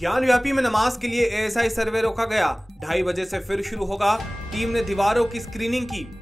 ज्ञान व्यापी में नमाज़ के लिए एएसआई सर्वे रोका गया। ढाई बजे से फिर शुरू होगा। टीम ने दीवारों की स्क्रीनिंग की।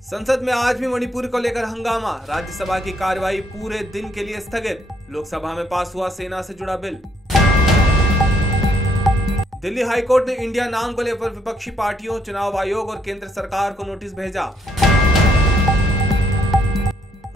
संसद में आज भी मणिपुर को लेकर हंगामा। राज्यसभा की कार्यवाही पूरे दिन के लिए स्थगित। लोकसभा में पास हुआ सेना से जुड़ा बिल। दिल्ली हाईकोर्ट ने इंडिया नाम को लेकर विपक्षी पार्टियों, चुनाव आयोग और केंद्र सरकार को नोटिस भेजा।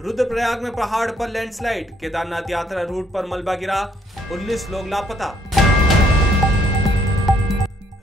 रुद्रप्रयाग में पहाड़ पर लैंडस्लाइड, केदारनाथ यात्रा रूट पर मलबा गिरा 19 लोग लापता।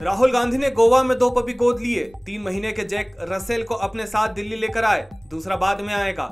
राहुल गांधी ने गोवा में दो पपी गोद लिए, तीन महीने के जैक रसेल को अपने साथ दिल्ली लेकर आए, दूसरा बाद में आएगा।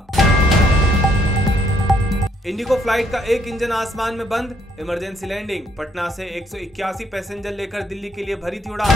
इंडिगो फ़्लाइट का एक इंजन आसमान में बंद, इमरजेंसी लैंडिंग, पटना से 181 पैसेंजर लेकर दिल्ली के लिए भरी थी उड़ान।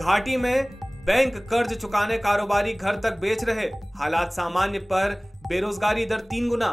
घाटी में बैंक कर्ज चुकाने कारोबारी घर तक बेच रहे। हालात सामान्य पर बेरोजगारी दर तीन गुना।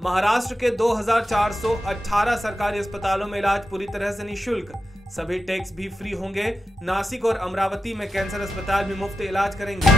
महाराष्ट्र के 2418 सरकारी अस्पतालों में इलाज पूरी तरह से निशुल्क। सभी टैक्स भी फ्री होंगे। नासिक और अमरावती में कैंसर अस्पताल भी मुफ़्त इलाज करेंगे।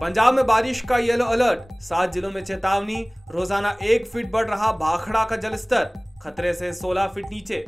पंजाब में बारिश का येलो अलर्ट। सात जिलों में चेतावनी। रोज़ाना एक फीट बढ़ रहा भाखड़ा का जलस्तर। खतरे से 16 फीट नीचे।